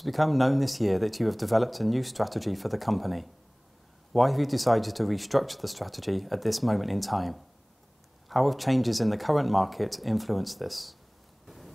It's become known this year that you have developed a new strategy for the company. Why have you decided to restructure the strategy at this moment in time? How have changes in the current market influenced this?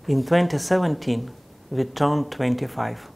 In 2017, we turned 25.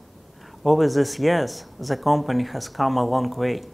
Over these years, the company has come a long way.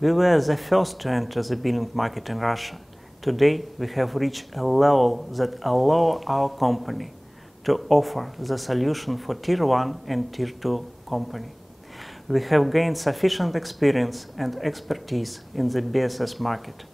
We were the first to enter the billing market in Russia. Today, we have reached a level that allows our company to offer the solution for Tier 1 and Tier 2 company. We have gained sufficient experience and expertise in the BSS market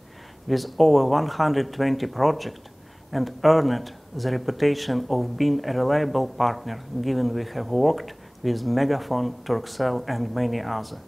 with over 120 projects and earned the reputation of being a reliable partner given we have worked with Megafon, Turkcell and many others.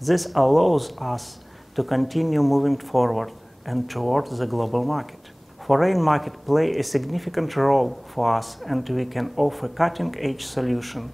This allows us to continue moving forward and towards the global market. Foreign market play a significant role for us and we can offer cutting-edge solution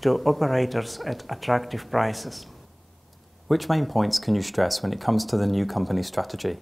to operators at attractive prices. Which main points can you stress when it comes to the new company strategy?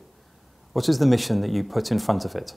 What is the mission that you put in front of it?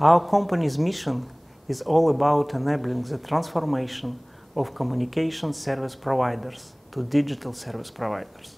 Our company's mission is all about enabling the transformation of communication service providers to digital service providers.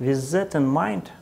With that in mind,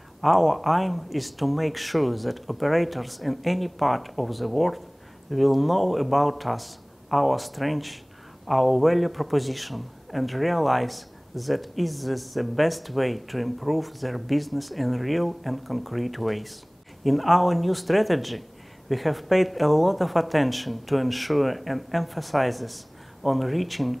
our aim is to make sure that operators in any part of the world will know about us, our strength, our value proposition, and realize that is this the best way to improve their business in real and concrete ways. In our new strategy, we have paid a lot of attention to ensure and emphasizes on reaching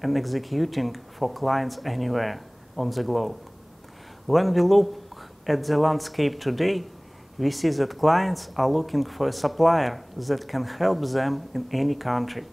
and executing for clients anywhere on the globe. When we look at the landscape today, we see that clients are looking for a supplier that can help them in any country,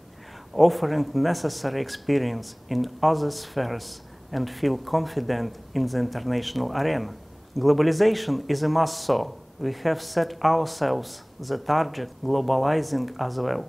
offering necessary experience in other spheres and feel confident in the international arena. Globalization is a must so. We have set ourselves the target globalizing as well.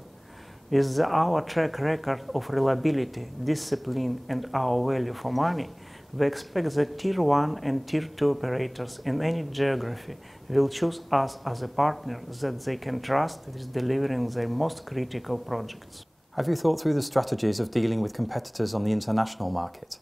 With our track record of reliability, discipline and our value for money, we expect that Tier 1 and Tier 2 operators in any geography will choose us as a partner that they can trust with delivering their most critical projects. Have you thought through the strategies of dealing with competitors on the international market?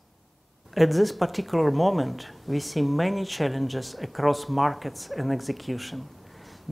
At this particular moment, we see many challenges across markets and execution.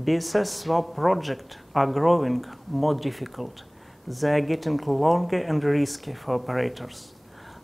BSS swap projects are growing more difficult. They are getting longer and risky for operators.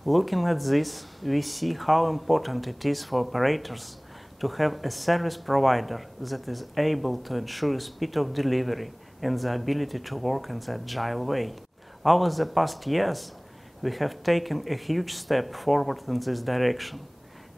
Looking at this, we see how important it is for operators to have a service provider that is able to ensure speed of delivery and the ability to work in the agile way. Over the past years, we have taken a huge step forward in this direction.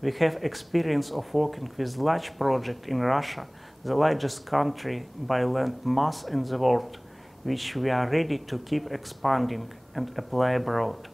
We have experience of working with large projects in Russia, the largest country by land mass in the world, which we are ready to keep expanding and apply abroad.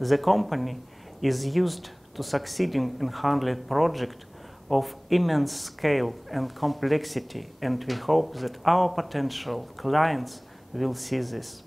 The company is used to succeeding in handling projects of immense scale and complexity, and we hope that our potential clients will see this.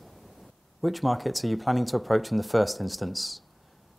Which markets are you planning to approach in the first instance?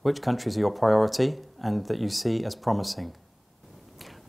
Which countries are your priority and that you see as promising?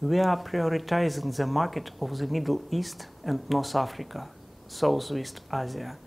We are prioritizing the market of the Middle East and North Africa, Southeast Asia,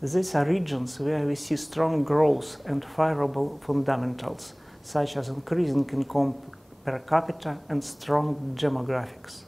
these are regions where we see strong growth and favorable fundamentals, such as increasing income per capita and strong demographics.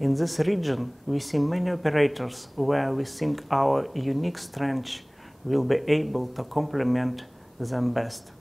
In this region, we see many operators where we think our unique strength will be able to complement them best.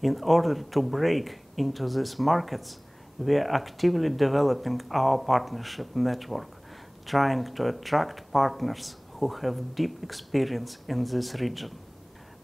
In order to break into these markets, we are actively developing our partnership network, trying to attract partners who have deep experience in this region.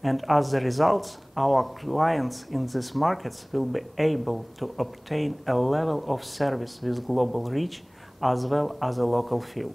And as a result, our clients in these markets will be able to obtain a level of service with global reach as well as a local feel.